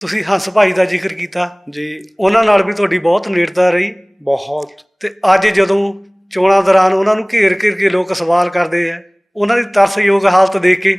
ਤੁਸੀਂ ਹੰਸ ਭਾਈ ਦਾ ਜ਼ਿਕਰ ਕੀਤਾ। ਜੀ। ਉਹਨਾਂ ਨਾਲ ਵੀ ਤੁਹਾਡੀ ਬਹੁਤ ਨੇੜਤਾ ਰਹੀ। ਬਹੁਤ। ਤੇ ਅੱਜ ਜਦੋਂ ਚੋਣਾਂ ਦੌਰਾਨ ਉਹਨਾਂ ਨੂੰ ਘੇਰ ਘੇਰ ਕੇ ਲੋਕ ਸਵਾਲ ਕਰਦੇ ਆ ਉਹਨਾਂ ਦੀ ਤਰਸਯੋਗ ਹਾਲਤ ਦੇਖ ਕੇ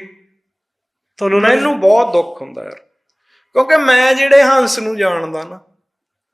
ਤੁਹਾਨੂੰ ਮੈਨੂੰ ਬਹੁਤ ਦੁੱਖ ਹੁੰਦਾ ਯਾਰ। ਕਿਉਂਕਿ ਮੈਂ ਜਿਹੜੇ ਹੰਸ ਨੂੰ ਜਾਣਦਾ ਨਾ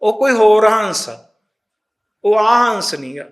ਉਹ ਕੋਈ ਹੋਰ ਹੰਸ ਆ। ਉਹ ਆ ਹੰਸ ਨਹੀਂਗਾ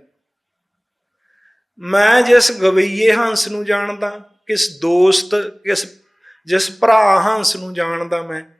ਮੈਂ ਜਿਸ ਗਵਈਏ ਹੰਸ ਨੂੰ ਜਾਣਦਾ ਕਿਸ ਦੋਸਤ ਕਿਸ ਜਿਸ ਭਰਾ ਹੰਸ ਨੂੰ ਜਾਣਦਾ ਮੈਂ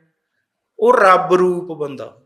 ਉਹ ਰੱਬ ਰੂਪ ਬੰਦਾ।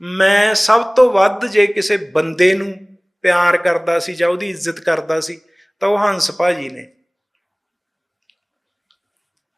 ਮੈਂ ਸਭ ਤੋਂ ਵੱਧ ਜੇ ਕਿਸੇ ਬੰਦੇ ਨੂੰ ਪਿਆਰ ਕਰਦਾ ਸੀ ਜਾਂ ਉਹਦੀ ਇੱਜ਼ਤ ਕਰਦਾ ਸੀ ਤਾਂ ਉਹ ਹੰਸ ਭਾਜੀ ਨੇ।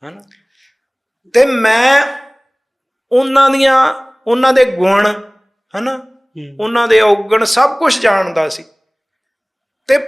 ਹਨਾ? ਤੇ ਮੈਂ ਉਹਨਾਂ ਦੀਆਂ ਉਹਨਾਂ ਦੇ ਗੁਣ ਹਨਾ। ਉਹਨਾਂ ਦੇ ਔਗਣ ਸਭ ਕੁਝ ਜਾਣਦਾ ਸੀ। ਤੇ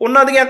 ਉਹਨਾਂ ਦੀਆਂ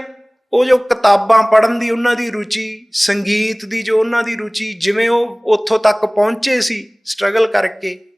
ਉਹ ਜੋ ਕਿਤਾਬਾਂ ਪੜ੍ਹਨ ਦੀ ਉਹਨਾਂ ਦੀ ਰੁਚੀ ਸੰਗੀਤ ਦੀ ਜੋ ਉਹਨਾਂ ਦੀ ਰੁਚੀ ਜਿਵੇਂ ਉਹ ਉੱਥੋਂ ਤੱਕ ਪਹੁੰਚੇ ਸੀ ਸਟਰਗਲ ਕਰਕੇ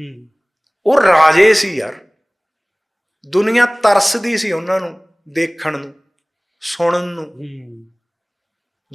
ਹੂੰ। ਉਹ ਰਾਜੇ ਸੀ ਯਾਰ। ਦੁਨੀਆ ਤਰਸਦੀ ਸੀ ਉਹਨਾਂ ਨੂੰ ਦੇਖਣ ਨੂੰ ਸੁਣਨ ਨੂੰ।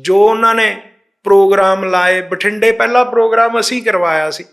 ਜੋ ਉਹਨਾਂ ਨੇ ਪ੍ਰੋਗਰਾਮ ਲਾਏ ਬਠਿੰਡੇ ਪਹਿਲਾ ਪ੍ਰੋਗਰਾਮ ਅਸੀਂ ਕਰਵਾਇਆ ਸੀ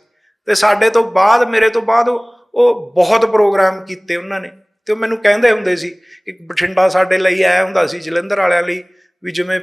ਤੇ ਸਾਡੇ ਤੋਂ ਬਾਅਦ ਮੇਰੇ ਤੋਂ ਬਾਅਦ ਉਹ ਉਹ ਬਹੁਤ ਪ੍ਰੋਗਰਾਮ ਕੀਤੇ ਉਹਨਾਂ ਨੇ। ਤੇ ਉਹ ਮੈਨੂੰ ਕਹਿੰਦੇ ਹੁੰਦੇ ਸੀ ਕਿ ਬਠਿੰਡਾ ਸਾਡੇ ਲਈ ਆਇਆ ਹੁੰਦਾ ਸੀ ਜਲੰਧਰ ਵਾਲਿਆਂ ਲਈ ਵੀ ਜਿਵੇਂ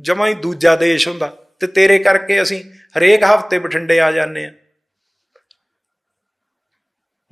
ਜਮਾਂ ਹੀ ਦੂਜਾ ਦੇਸ਼ ਹੁੰਦਾ ਤੇ ਤੇਰੇ ਕਰਕੇ ਅਸੀਂ ਹਰੇਕ ਹਫ਼ਤੇ ਬਠਿੰਡੇ ਆ ਜਾਂਦੇ ਆ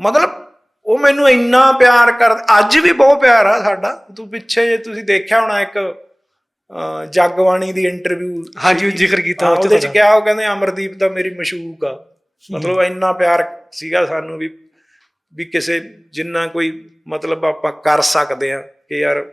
ਮਤਲਬ ਉਹ ਮੈਨੂੰ ਇੰਨਾ ਪਿਆਰ ਕਰ ਅੱਜ ਵੀ ਬਹੁਤ ਪਿਆਰ ਆ ਸਾਡਾ। ਤੂੰ ਪਿੱਛੇ ਜੇ ਤੁਸੀਂ ਦੇਖਿਆ ਹੋਣਾ ਇੱਕ ਅਹ, ਜਗਬਾਣੀ ਦੀ ਇੰਟਰਵਿਊ ਹਾਂਜੀ, ਜ਼ਿਕਰ ਕੀਤਾ ਉਹਦੇ ਚ ਤੁਹਾਡਾ। ਕਿਹਾ ਉਹ ਕਹਿੰਦੇ ਅਮਰਦੀਪ ਦਾ ਮੇਰੀ ਮਸ਼ੂਕ ਆ। ਮਤਲਬ ਇੰਨਾ ਪਿਆਰ ਸੀਗਾ ਸਾਨੂੰ ਵੀ ਵੀ ਕਿਸੇ ਜਿੰਨਾ ਕੋਈ ਮਤਲਬ ਆਪਾਂ ਕਰ ਸਕਦੇ ਆ ਕਿ ਯਾਰ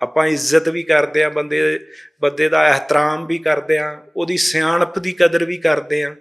ਆਪਾਂ ਇੱਜ਼ਤ ਵੀ ਕਰਦੇ ਆ ਬੰਦੇ ਬੰਦੇ ਦਾ ਇਹਤਰਾਮ ਵੀ ਕਰਦੇ ਆ ਉਹਦੀ ਸਿਆਣਪ ਦੀ ਕਦਰ ਵੀ ਕਰਦੇ ਆ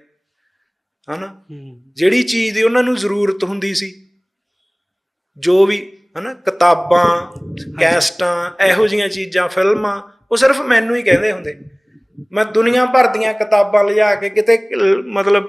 ਹਨਾ? ਜਿਹੜੀ ਚੀਜ਼ ਦੀ ਉਹਨਾਂ ਨੂੰ ਜ਼ਰੂਰਤ ਹੁੰਦੀ ਸੀ ਜੋ ਵੀ ਹਨਾ ਕਿਤਾਬਾਂ ਕੈਸਟਾਂ ਇਹੋ ਜੀਆਂ ਚੀਜ਼ਾਂ ਫਿਲਮਾਂ ਉਹ ਸਿਰਫ ਮੈਨੂੰ ਹੀ ਕਹਿੰਦੇ ਹੁੰਦੇ। ਮੈਂ ਦੁਨੀਆ ਭਰ ਦੀਆਂ ਕਿਤਾਬਾਂ ਲਿਜਾ ਕੇ ਕਿਤੇ ਮਤਲਬ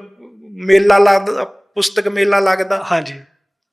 ਮੇਲਾ ਲੱਗਦਾ ਪੁਸਤਕ ਮੇਲਾ ਲੱਗਦਾ। ਹਾਂਜੀ।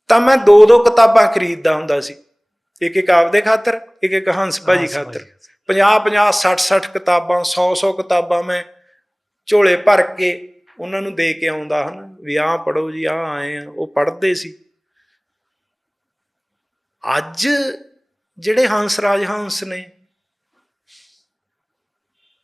ਤਾਂ ਮੈਂ ਦੋ ਦੋ ਕਿਤਾਬਾਂ ਖਰੀਦਦਾ ਹੁੰਦਾ ਸੀ। ਇੱਕ ਇੱਕ ਆਪਦੇ ਖਾਤਰ ਇੱਕ ਇੱਕ ਹੰਸ ਭਾਜੀ ਖਾਤਰ। ਭਾਜੀ। 50 50 60 60 ਕਿਤਾਬਾਂ 100 100 ਕਿਤਾਬਾਂ ਮੈਂ ਝੋਲੇ ਭਰ ਕੇ ਉਹਨਾਂ ਨੂੰ ਦੇ ਕੇ ਆਉਂਦਾ ਹਨ ਵੀ ਆਹ ਪੜੋ ਜੀ ਆਹ ਆਏ ਆ ਉਹ ਪੜ੍ਹਦੇ ਸੀ। ਅੱਜ ਜਿਹੜੇ ਹੰਸ ਰਾਜ ਹੰਸ ਨੇ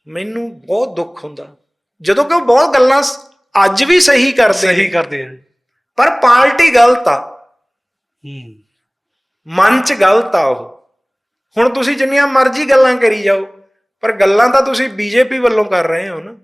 ਮੈਨੂੰ ਬਹੁਤ ਦੁੱਖ ਹੁੰਦਾ। ਜਦੋਂ ਕਿ ਉਹ ਬਹੁਤ ਗੱਲਾਂ ਅੱਜ ਵੀ ਸਹੀ ਕਰਦੇ ਸਹੀ ਕਰਦੇ ਆ। ਪਰ ਪਾਰਟੀ ਗਲਤ ਆ। ਮਨ ਚ ਗਲਤ ਆ ਉਹ। ਹੁਣ ਤੁਸੀਂ ਜਿੰਨੀਆਂ ਮਰਜ਼ੀ ਗੱਲਾਂ ਕਰੀ ਜਾਓ ਪਰ ਗੱਲਾਂ ਤਾਂ ਤੁਸੀਂ ਬੀਜੇਪੀ ਵੱਲੋਂ ਕਰ ਰਹੇ ਹੋ ਨਾ।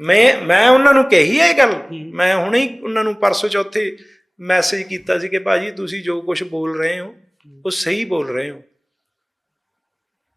ਮੈਂ ਮੈਂ ਉਹਨਾਂ ਨੂੰ ਕਹੀ ਹੈ ਇਹ ਗੱਲ। ਮੈਂ ਹੁਣੇ ਹੀ ਉਹਨਾਂ ਨੂੰ ਪਰਸੋਂ ਚੌਥੇ ਮੈਸੇਜ ਕੀਤਾ ਸੀ ਕਿ ਭਾਜੀ ਤੁਸੀਂ ਜੋ ਕੁਝ ਬੋਲ ਰਹੇ ਹੋ ਉਹ ਸਹੀ ਬੋਲ ਰਹੇ ਹੋ।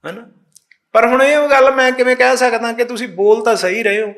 ਹਨਾ? ਪਰ ਹੁਣ ਇਹ ਉਹ ਗੱਲ ਮੈਂ ਕਿਵੇਂ ਕਹਿ ਸਕਦਾ ਕਿ ਤੁਸੀਂ ਬੋਲ ਤਾਂ ਸਹੀ ਰਹੇ ਹੋ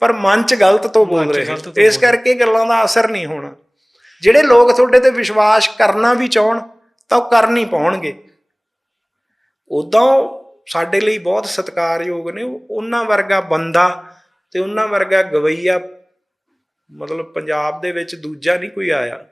ਪਰ ਮਨ ਚ ਗਲਤ ਤੋਂ ਬੋਲ ਰਹੇ ਹੋ। ਇਸ। ਕਰਕੇ ਗੱਲਾਂ ਦਾ ਅਸਰ ਨਹੀਂ ਹੋਣਾ। ਜਿਹੜੇ ਲੋਕ ਤੁਹਾਡੇ ਤੇ ਵਿਸ਼ਵਾਸ ਕਰਨਾ ਵੀ ਚਾਹਣ ਤਾਂ ਉਹ ਕਰ ਨਹੀਂ ਪਾਉਣਗੇ। ਉਦੋਂ ਸਾਡੇ ਲਈ ਬਹੁਤ ਸਤਿਕਾਰਯੋਗ ਨੇ। ਉਹ- ਉਹਨਾਂ ਵਰਗਾ ਬੰਦਾ ਤੇ ਉਹਨਾਂ ਵਰਗਾ ਗਵਈਆ ਮਤਲਬ ਪੰਜਾਬ ਦੇ ਵਿੱਚ ਦੂਜਾ ਨਹੀਂ ਕੋਈ ਆਇਆ।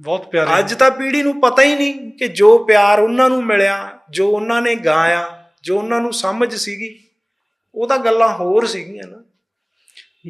ਬਹੁਤ ਪਿਆਰੇ ਅੱਜ ਤਾਂ ਪੀੜ੍ਹੀ ਨੂੰ ਪਤਾ ਹੀ ਨਹੀਂ ਕਿ ਜੋ ਪਿਆਰ ਉਹਨਾਂ ਨੂੰ ਮਿਲਿਆ ਜੋ ਉਹਨਾਂ ਨੇ ਗਾਇਆ ਜੋ ਉਹਨਾਂ ਨੂੰ ਸਮਝ ਸੀਗੀ ਉਹ ਤਾਂ ਗੱਲਾਂ ਹੋਰ ਸੀਗੀਆਂ ਨਾ।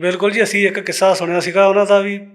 ਬਿਲਕੁਲ ਜੀ ਅਸੀਂ ਇੱਕ ਕਿੱਸਾ ਸੁਣਿਆ ਸੀਗਾ ਉਹਨਾਂ ਦਾ ਵੀ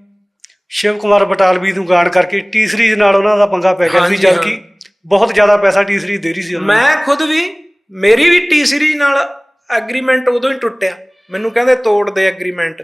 ਸ਼ਿਵ ਕੁਮਾਰ ਬਟਾਲਵੀ ਨੂੰ ਗਾਣ ਕਰਕੇ ਟੀ ਸੀਰੀਜ਼ ਨਾਲ ਉਹਨਾਂ ਦਾ ਪੰਗਾ ਪੈ ਗਿਆ ਸੀ ਹਾਂਜੀ, ਜਦ ਕਿ ਬਹੁਤ ਜ਼ਿਆਦਾ ਪੈਸਾ ਟੀ ਸੀਰੀਜ਼ ਦੇ ਰਹੀ ਸੀ ਉਹਨਾਂ ਨੂੰ। ਮੈਂ ਖੁਦ ਵੀ ਮੇਰੀ ਵੀ ਟੀ ਸੀਰੀਜ਼ ਨਾਲ ਐਗਰੀਮੈਂਟ ਉਦੋਂ ਹੀ ਟੁੱਟਿਆ। ਮੈਨੂੰ ਕਹਿੰਦੇ ਤੋੜ ਦੇ ਐਗਰੀਮੈਂਟ।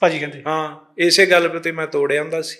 ਭਾਜੀ ਕਹਿੰਦੇ। ਹਾਂ ਇਸੇ ਗੱਲ ਤੇ ਮੈਂ ਤੋੜਿਆ ਹੁੰਦਾ ਸੀ।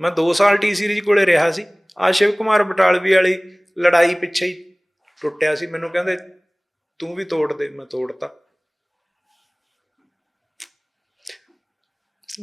ਮੈਂ 2 ਸਾਲ ਟੀ ਸੀਰੀਜ਼ ਕੋਲੇ ਰਿਹਾ ਸੀ। ਆ ਸ਼ਿਵ ਕੁਮਾਰ ਬਟਾਲਵੀ ਵਾਲੀ ਲੜਾਈ ਪਿੱਛੇ ਹੀ ਟੁੱਟਿਆ ਸੀ। ਮੈਨੂੰ ਕਹਿੰਦੇ ਤੂੰ ਵੀ ਤੋੜ ਦੇ ਮੈਂ ਤੋੜਤਾ।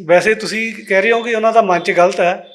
ਵੈਸੇ ਤੁਸੀਂ ਕਹਿ ਰਹੇ ਹੋ ਕਿ ਉਹਨਾਂ ਦਾ ਮਨ ਚ ਗਲਤ ਹੈ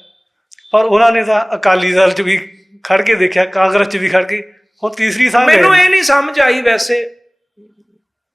ਪਰ ਉਹਨਾਂ ਨੇ ਤਾਂ ਅਕਾਲੀ ਦਲ ਚ ਵੀ ਖੜ ਕੇ ਦੇਖਿਆ ਕਾਂਗਰਸ ਚ ਵੀ ਖੜ ਕੇ। ਹੁਣ ਤੀਸਰੀ ਸਾਹ ਮੈਨੂੰ ਇਹ ਨਹੀਂ ਸਮਝ ਆਈ ਵੈਸੇ।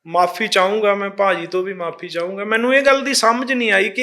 ਮਾਫੀ ਚਾਹੂੰਗਾ ਮੈਂ ਭਾਜੀ ਤੋਂ ਵੀ ਮਾਫੀ ਚਾਹੂੰਗਾ। ਮੈਨੂੰ ਇਹ ਗੱਲ ਦੀ ਸਮਝ ਨਹੀਂ ਆਈ ਕਿ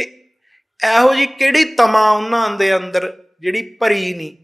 ਇਹੋ ਜੀ ਕਿਹੜੀ ਤਮਾ ਉਹਨਾਂ ਦੇ ਅੰਦਰ ਜਿਹੜੀ ਭਰੀ ਨਹੀਂ।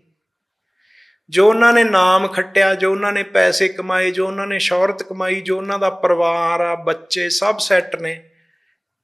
ਜੋ ਉਹਨਾਂ ਨੇ ਨਾਮ ਖੱਟਿਆ ਜੋ ਉਹਨਾਂ ਨੇ ਪੈਸੇ ਕਮਾਏ ਜੋ ਉਹਨਾਂ ਨੇ ਸ਼ੌਹਰਤ ਕਮਾਈ ਜੋ ਉਹਨਾਂ ਦਾ ਪਰਿਵਾਰ ਆ ਬੱਚੇ ਸਭ ਸੈੱਟ ਨੇ।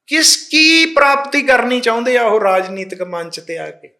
ਕਿਸ ਕੀ ਪ੍ਰਾਪਤੀ ਕਰਨੀ ਚਾਹੁੰਦੇ ਆ ਉਹ ਰਾਜਨੀਤਿਕ ਮੰਚ ਤੇ ਆ ਕੇ?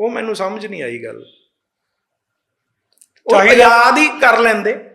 ਉਹ ਮੈਨੂੰ ਸਮਝ ਨਹੀਂ ਆਈ ਗੱਲ। ਉਹ ਆਜ਼ਾਦ ਹੀ ਕਰ ਲੈਂਦੇ।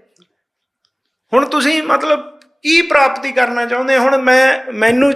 ਹੁਣ ਤੁਸੀਂ ਮਤਲਬ ਕੀ ਪ੍ਰਾਪਤੀ ਕਰਨਾ ਚਾਹੁੰਦੇ? ਹੁਣ ਮੈਂ ਮੈਨੂੰ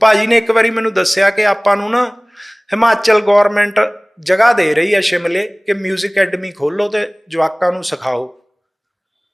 ਭਾਜੀ ਨੇ ਇੱਕ ਵਾਰੀ ਮੈਨੂੰ ਦੱਸਿਆ ਕਿ ਆਪਾਂ ਨੂੰ ਨਾ ਹਿਮਾਚਲ ਗਵਰਨਮੈਂਟ ਜਗ੍ਹਾ ਦੇ ਰਹੀ ਹੈ ਸ਼ਿਮਲੇ ਕਿ 뮤직 ਅਕੈਡਮੀ ਖੋਲੋ ਤੇ ਜਵਾਕਾਂ ਨੂੰ ਸਿਖਾਓ।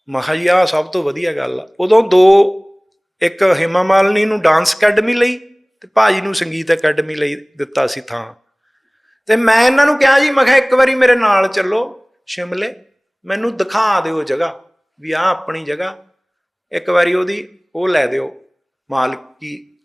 ਮੈਂ ਕਿਹਾ ਜੀ ਆਹ ਸਭ ਤੋਂ ਵਧੀਆ ਗੱਲ ਆ। ਉਦੋਂ ਦੋ ਇੱਕ ਹਿਮਾ ਮਾਲਨੀ ਨੂੰ ਡਾਂਸ ਅਕੈਡਮੀ ਲਈ ਤੇ ਭਾਜੀ ਨੂੰ ਸੰਗੀਤ ਅਕੈਡਮੀ ਲਈ ਦਿੱਤਾ ਸੀ ਥਾਂ। ਤੇ ਮੈਂ ਇਹਨਾਂ ਨੂੰ ਕਿਹਾ ਜੀ ਮੈਂ ਕਿਹਾ ਇੱਕ ਵਾਰੀ ਮੇਰੇ ਨਾਲ ਚੱਲੋ ਸ਼ਿਮਲੇ ਮੈਨੂੰ ਦਿਖਾ ਦਿਓ ਜਗ੍ਹਾ ਵੀ ਆਹ ਆਪਣੀ ਜਗ੍ਹਾ। ਇੱਕ ਵਾਰੀ ਉਹਦੀ ਉਹ ਲੈ ਦਿਓ ਮਾਲਕੀ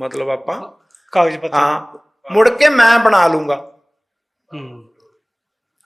ਮਤਲਬ ਆਪਾਂ। ਕਾਗਜ਼ ਪੱਤਰ। ਹਾਂ ਮੁੜ ਕੇ ਮੈਂ ਬਣਾ ਲੂੰਗਾ। ਹੂੰ।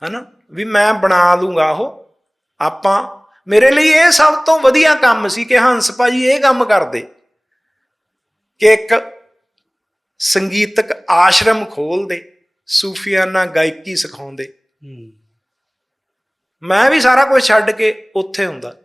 ਹਨਾ? ਵੀ ਮੈਂ ਬਣਾ ਲੂੰਗਾ ਉਹ ਆਪਾਂ ਮੇਰੇ ਲਈ ਇਹ ਸਭ ਤੋਂ ਵਧੀਆ ਕੰਮ ਸੀ ਕਿ ਹੰਸ ਭਾਜੀ ਇਹ ਕੰਮ ਕਰਦੇ ਕਿ ਇੱਕ ਸੰਗੀਤਕ ਆਸ਼ਰਮ ਖੋਲਦੇ ਸੂਫੀਆਨਾ ਗਾਇਕੀ ਸਿਖਾਉਂਦੇ। ਹੂੰ। ਮੈਂ ਵੀ ਸਾਰਾ ਕੁਝ ਛੱਡ ਕੇ ਉੱਥੇ ਹੁੰਦਾ।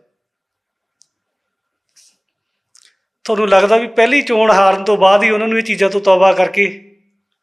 ਤੁਹਾਨੂੰ ਲੱਗਦਾ ਵੀ ਪਹਿਲੀ ਚੋਣ ਹਾਰਨ ਤੋਂ ਬਾਅਦ ਹੀ ਉਹਨਾਂ ਨੂੰ ਇਹ ਚੀਜ਼ਾਂ ਤੋਂ ਤੌਬਾ ਕਰਕੇ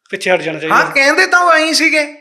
ਪਿੱਛੇ ਹਟ ਜਾਣਾ ਹਾਂ ਚਾਹੀਦਾ ਕਹਿੰਦੇ ਤਾਂ ਉਹ ਐਂ ਸੀਗੇ।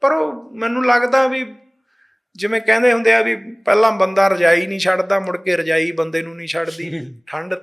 ਪਰ ਉਹ ਮੈਨੂੰ ਲੱਗਦਾ ਵੀ ਜਿਵੇਂ ਕਹਿੰਦੇ ਹੁੰਦੇ ਆ ਵੀ ਪਹਿਲਾਂ ਬੰਦਾ ਰਜਾਈ ਨਹੀਂ ਛੱਡਦਾ ਮੁੜ ਕੇ ਰਜਾਈ ਬੰਦੇ ਨੂੰ ਨਹੀਂ ਛੱਡਦੀ। ਠੰਡ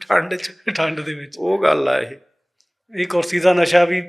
ਠੰਡ ਚ ਠੰਡ ਦੇ ਵਿੱਚ। ਉਹ ਗੱਲ ਆ ਇਹ। ਇਹ ਕੁਰਸੀ ਦਾ ਨਸ਼ਾ ਵੀ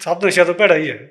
ਸਭ ਨਸ਼ਾ ਤੋਂ ਭੈੜਾ ਹੀ ਹੈ।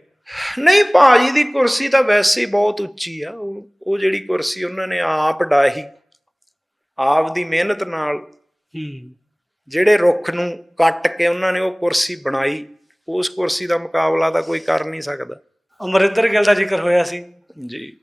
ਨਹੀਂ ਭਾਜੀ ਦੀ ਕੁਰਸੀ ਤਾਂ ਵੈਸੇ ਹੀ ਬਹੁਤ ਉੱਚੀ ਆ। ਉਹ ਉਹ ਜਿਹੜੀ ਕੁਰਸੀ ਉਹਨਾਂ ਨੇ ਆਪ ਡਾਹੀ। ਆਪ ਦੀ ਮਿਹਨਤ ਨਾਲ ਹੂੰ। ਜਿਹੜੇ ਰੁੱਖ ਨੂੰ ਕੱਟ ਕੇ ਉਹਨਾਂ ਨੇ ਉਹ ਕੁਰਸੀ ਬਣਾਈ ਉਸ ਕੁਰਸੀ ਦਾ ਮੁਕਾਬਲਾ ਤਾਂ ਕੋਈ ਕਰ ਨਹੀਂ ਸਕਦਾ। ਅਮਰਿੰਦਰ ਗਿੱਲ ਦਾ ਜ਼ਿਕਰ ਹੋਇਆ ਸੀ। ਜੀ।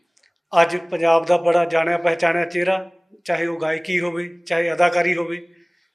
ਅੱਜ ਪੰਜਾਬ ਦਾ ਬੜਾ ਜਾਣਿਆ ਪਹਿਚਾਣਿਆ ਚਿਹਰਾ ਚਾਹੇ ਉਹ ਗਾਇਕੀ ਹੋਵੇ ਚਾਹੇ ਅਦਾਕਾਰੀ ਹੋਵੇ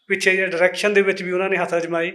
ਪਿੱਛੇ ਜੇ ਡਾਇਰੈਕਸ਼ਨ ਦੇ ਵਿੱਚ ਵੀ ਉਹਨਾਂ ਨੇ ਹੱਥ ਅਜਮਾਏ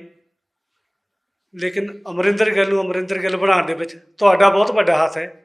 ਲੇਕਿਨ ਅਮਰਿੰਦਰ ਗਿੱਲ ਨੂੰ ਅਮਰਿੰਦਰ ਗਿੱਲ ਬਣਾਉਣ ਦੇ ਵਿੱਚ ਤੁਹਾਡਾ ਬਹੁਤ ਵੱਡਾ ਹੱਥ ਹੈ।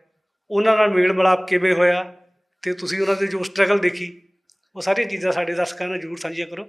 ਉਹਨਾਂ ਨਾਲ ਮੇਲ ਮਿਲਾਪ ਕਿਵੇਂ ਹੋਇਆ ਤੇ ਤੁਸੀਂ ਉਹਨਾਂ ਦੇ ਜੋ ਸਟਰਗਲ ਦੇਖੀ ਉਹ ਸਾਰੀਆਂ ਚੀਜ਼ਾਂ ਸਾਡੇ ਦਰਸ਼ਕਾਂ ਨਾਲ ਜ਼ਰੂਰ ਸਾਂਝੀਆਂ ਕਰੋ।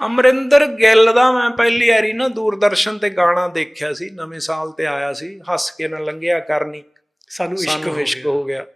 ਅਮਰਿੰਦਰ ਗਿੱਲ ਦਾ ਮੈਂ ਪਹਿਲੀ ਵਾਰੀ ਨਾ ਦੂਰਦਰਸ਼ਨ ਤੇ ਗਾਣਾ ਦੇਖਿਆ ਸੀ ਨਵੇਂ ਸਾਲ ਤੇ ਆਇਆ ਸੀ ਹੱਸ ਕੇ ਨਾ ਲੰਘਿਆ ਕਰਨੀ। ਸਾਨੂੰ ਇਸ਼ਕ ਹੋ ਗਿਆ।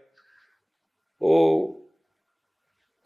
ਉਹ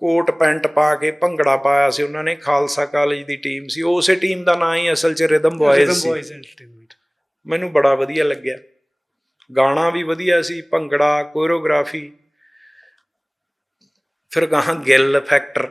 ਕੋਟ ਪੈਂਟ ਪਾ ਕੇ ਭੰਗੜਾ ਪਾਇਆ ਸੀ ਉਹਨਾਂ ਨੇ ਖਾਲਸਾ ਕਾਲਜ ਦੀ ਟੀਮ ਸੀ। ਉਸੇ ਟੀਮ ਦਾ ਨਾਂ ਹੀ ਅਸਲ 'ਚ ਰਿਦਮ ਬॉयਜ਼ ਸੀ। ਮੈਨੂੰ ਬੜਾ ਵਧੀਆ ਲੱਗਿਆ। ਗਾਣਾ ਵੀ ਵਧੀਆ ਸੀ ਭੰਗੜਾ ਕੋਰੀਓਗ੍ਰਾਫੀ ਫਿਰ ਗਾਹਾਂ ਗਿੱਲ ਫੈਕਟਰ।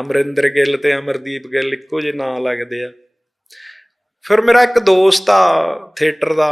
ਅਮਰਿੰਦਰ ਗਿੱਲ ਤੇ ਅਮਰਦੀਪ ਗਿੱਲ ਇੱਕੋ ਜਿਹੇ ਨਾਂ ਲੱਗਦੇ ਆ। ਫਿਰ ਮੇਰਾ ਇੱਕ ਦੋਸਤ ਆ ਥੀਏਟਰ ਦਾ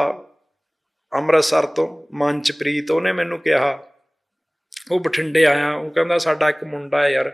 ਅੰਮ੍ਰਿਤਸਰ ਤੋਂ ਮੰਚਪ੍ਰੀਤ ਉਹਨੇ ਮੈਨੂੰ ਕਿਹਾ ਉਹ ਬਠਿੰਡੇ ਆਇਆ ਉਹ ਕਹਿੰਦਾ ਸਾਡਾ ਇੱਕ ਮੁੰਡਾ ਹੈ ਯਾਰ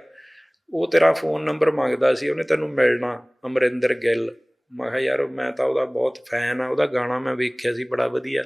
ਉਹ ਤੇਰਾ ਫੋਨ ਨੰਬਰ ਮੰਗਦਾ ਸੀ ਉਹਨੇ ਤੈਨੂੰ ਮਿਲਣਾ ਅਮਰਿੰਦਰ ਗਿੱਲ। ਮੈਂ ਕਿਹਾ ਯਾਰ ਮੈਂ ਤਾਂ ਉਹਦਾ ਬਹੁਤ ਫੈਨ ਆ ਉਹਦਾ ਗਾਣਾ ਮੈਂ ਵੇਖਿਆ ਸੀ ਬੜਾ ਵਧੀਆ।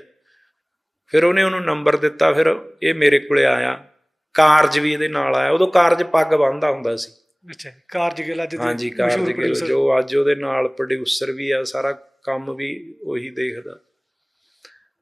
ਫਿਰ ਉਹਨੇ ਉਹਨੂੰ ਨੰਬਰ ਦਿੱਤਾ ਫਿਰ ਇਹ ਮੇਰੇ ਕੋਲੇ ਆਇਆ। ਕਾਰਜ ਵੀ ਇਹਦੇ ਨਾਲ ਆਇਆ ਉਦੋਂ ਕਾਰਜ ਪੱਗ ਬੰਨਦਾ ਹੁੰਦਾ ਸੀ। ਅੱਛਾ ਕਾਰਜ ਗਿੱਲ ਅੱਜ ਦੇ ਹਾਂਜੀ ਕਾਰਜ ਗਿੱਲ। ਜੋ ਅੱਜ ਉਹਦੇ ਨਾਲ ਪ੍ਰੋਡਿਊਸਰ ਵੀ ਆ ਸਾਰਾ ਕੰਮ ਵੀ ਉਹੀ ਦੇਖਦਾ।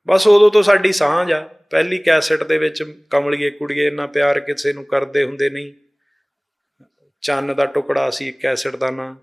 ਬਸ ਉਦੋਂ ਤੋਂ ਸਾਡੀ ਸਾਂਝ ਆ। ਪਹਿਲੀ ਕੈਸਟ ਦੇ ਵਿੱਚ ਕਮਲੀਏ ਕੁੜੀਏ ਇੰਨਾ ਪਿਆਰ ਕਿਸੇ ਨੂੰ ਕਰਦੇ ਹੁੰਦੇ ਨਹੀਂ। ਚੰਨ ਦਾ ਟੁਕੜਾ ਸੀ ਕੈਸਟ ਦਾ ਨਾਂ।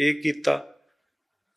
ਇਹ ਕੀਤਾ।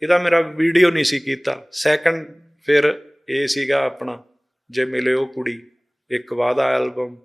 ਇਹਦਾ ਮੇਰਾ ਵੀਡੀਓ ਨਹੀਂ ਸੀ ਕੀਤਾ। ਸੈਕੰਡ ਫਿਰ ਇਹ ਸੀਗਾ ਆਪਣਾ, ਜੇ ਮਿਲੇ ਉਹ ਕੁੜੀ, ਇੱਕ ਵਾਦਾ ਐਲਬਮ।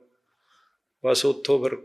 ਬਸ ਉੱਥੋਂ ਫਿਰ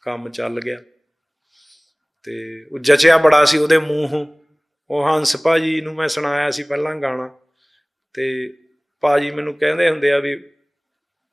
ਕੰਮ ਚੱਲ ਗਿਆ। ਤੇ ਉਹ ਜਚਿਆ ਬੜਾ ਸੀ ਉਹਦੇ ਮੂੰਹੋਂ। ਉਹ ਹੰਸ ਭਾਜੀ ਨੂੰ ਮੈਂ ਸੁਣਾਇਆ ਸੀ ਪਹਿਲਾਂ ਗਾਣਾ। ਤੇ ਭਾਜੀ ਮੈਨੂੰ ਕਹਿੰਦੇ ਹੁੰਦੇ ਆ ਵੀ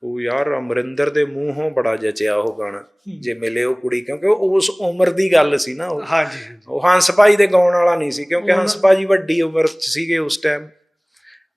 ਉਹ ਯਾਰ ਅਮਰਿੰਦਰ ਦੇ ਮੂੰਹੋਂ ਬੜਾ ਜਚਿਆ ਉਹ ਗਾਣਾ ਜੇ ਮਿਲੇ ਉਹ ਕੁੜੀ ਕਿਉਂਕਿ ਉਹ ਉਸ ਉਮਰ ਦੀ ਗੱਲ ਸੀ ਨਾ ਉਹ। ਹਾਂਜੀ। ਉਹ ਹੰਸ ਭਾਜੀ ਦੇ ਗਾਉਣ ਵਾਲਾ ਨਹੀਂ ਸੀ ਕਿਉਂਕਿ ਹੰਸ ਭਾਜੀ ਵੱਡੀ ਉਮਰ 'ਚ ਸੀਗੇ ਉਸ ਟਾਈਮ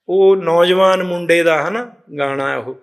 ਉਹ ਨੌਜਵਾਨ ਮੁੰਡੇ ਦਾ ਹਨਾ ਗਾਣਾ ਉਹ।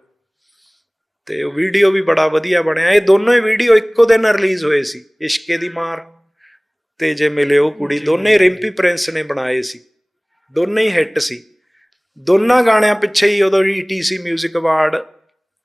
ਤੇ ਉਹ ਵੀਡੀਓ ਵੀ ਬੜਾ ਵਧੀਆ ਬਣਿਆ। ਇਹ ਦੋਨੋਂ ਹੀ ਵੀਡੀਓ ਇੱਕੋ ਦਿਨ ਰਿਲੀਜ਼ ਹੋਏ ਸੀ ਇਸ਼ਕੇ ਦੀ ਮਾਰ ਤੇ ਜੇ ਮਿਲੇ ਉਹ ਕੁੜੀ। ਦੋਨੇ ਰਿੰਪੀ ਪ੍ਰਿੰਸ ਨੇ ਬਣਾਏ ਸੀ। ਦੋਨੇ ਹੀ ਹਿੱਟ ਸੀ। ਦੋਨਾਂ ਗਾਣਿਆਂ ਪਿੱਛੇ ਹੀ ਉਦੋਂ ETC 뮤직 ਅਵਾਰਡ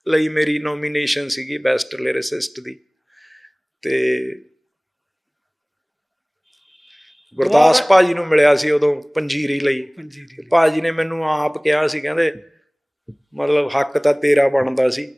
ਲਈ ਮੇਰੀ ਨੋਮੀਨੇਸ਼ਨ ਸੀਗੀ ਬੈਸਟ ਲਿਰਿਸਿਸਟ ਦੀ। ਤੇ ਗੁਰਦਾਸ ਭਾਜੀ ਨੂੰ ਮਿਲਿਆ ਸੀ ਉਦੋਂ ਪੰਜੀਰੀ ਲਈ। ਭਾਜੀ ਨੇ ਮੈਨੂੰ ਆਪ ਕਿਹਾ ਸੀ ਕਹਿੰਦੇ ਮਤਲਬ ਹੱਕ ਤਾਂ ਤੇਰਾ ਬਣਦਾ ਸੀ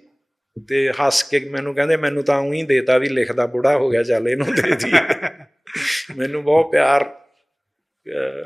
ਤੇ ਹੱਸ ਕੇ ਮੈਨੂੰ ਕਹਿੰਦੇ ਮੈਨੂੰ ਤਾਂ ਉਹੀ ਦੇਤਾ ਵੀ ਲਿਖਦਾ ਬੁੜਾ ਹੋ ਗਿਆ ਚੱਲ ਇਹਨੂੰ ਦੇ ਦੀ। ਮੈਨੂੰ ਬਹੁਤ ਪਿਆਰ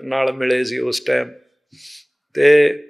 ਨਾਲ ਮਿਲੇ ਸੀ ਉਸ ਟਾਈਮ ਤੇ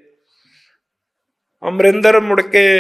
ਅਮਰਿੰਦਰ ਮੁੜ ਕੇ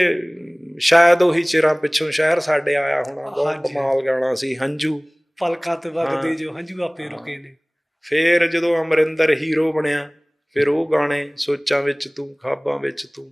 ਸ਼ਾਇਦ ਉਹੀ ਚਿਰਾਂ ਪਿੱਛੋਂ ਸ਼ਹਿਰ ਸਾਡੇ ਆਇਆ ਹੋਣਾ ਬਹੁਤ। ਕਮਾਲ ਗਾਣਾ ਸੀ ਹੰਝੂ। ਪਲਕਾਂ ਤੇ ਵਗਦੇ ਜੋ ਹੰਝੂ ਆਪੇ ਰੁਕੇ ਨੇ। ਫੇਰ ਜਦੋਂ ਅਮਰਿੰਦਰ ਹੀਰੋ ਬਣਿਆ ਫਿਰ ਉਹ ਗਾਣੇ ਸੋਚਾਂ ਵਿੱਚ ਤੂੰ ਖਾਬਾਂ ਵਿੱਚ ਤੂੰ।